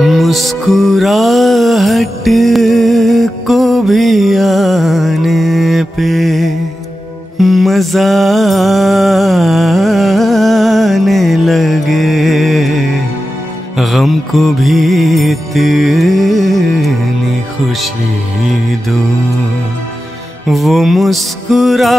मुस्कुराहट को भी आने पे मज़ा आने लगे। गम को भी इतनी खुशी दो। वो मुस्कुराने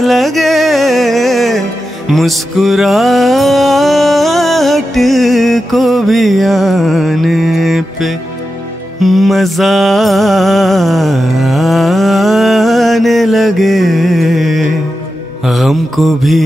लगे। मुस्कुराहट को भी आने पे मज़ा आने लगे। गम को भी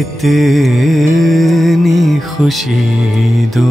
इतनी खुशी दो।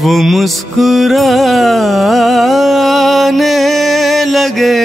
वो मुस्कुराने लगे।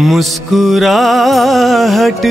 मुस्कुराहट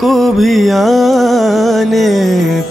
को भी आने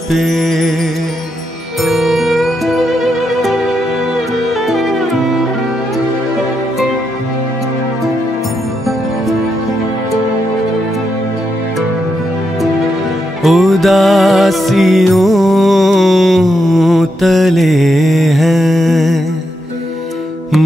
पे उदासियों तले हैं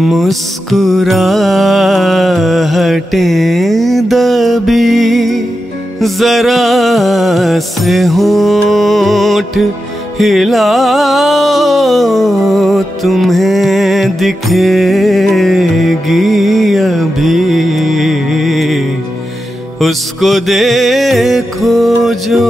मुस्कुराहटे दबी। जरा से होठ हिलाओ तुम्हें दिखेगी अभी। उसको देखो जो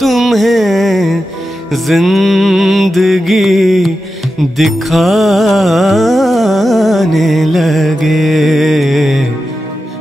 तुम्हें ज़िंदगी दिखाने लगे।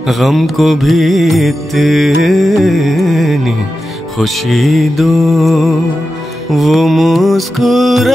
गम को भी इतनी खुशी दो। वो मुस्कुराने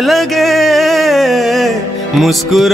लगे, मुस्कुराहट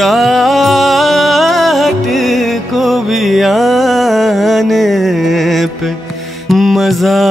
को भी आने पे मज़ा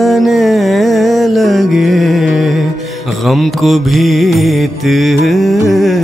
आने लगे। गम को भी इतनी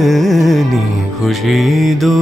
दो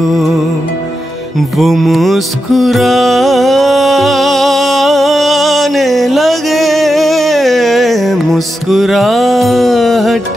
वो मुस्कुराने लगे। मुस्कुराहट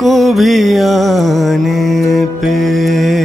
को भी आने पे।